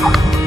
you